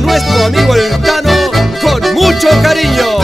nuestro amigo el Tano con mucho cariño.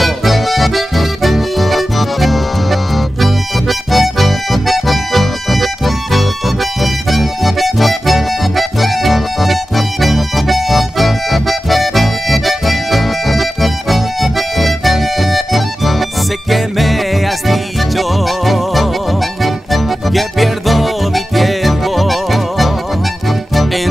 Sé que me has dicho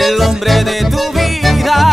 el hombre de tu vida,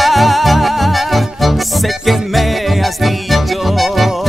sé que me has dicho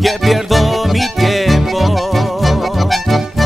que pierdo mi tiempo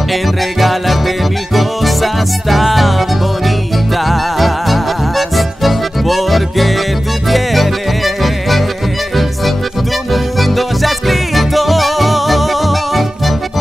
en regalarte mil cosas tan bonitas, porque tú tienes tu mundo ya escrito,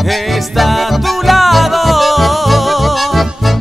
está a tu lado,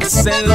es el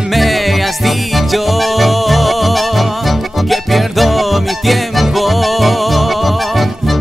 me has dicho que pierdo mi tiempo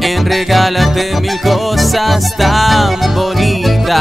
en regalarte mil cosas tan bonitas,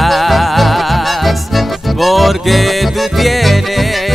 porque tú tienes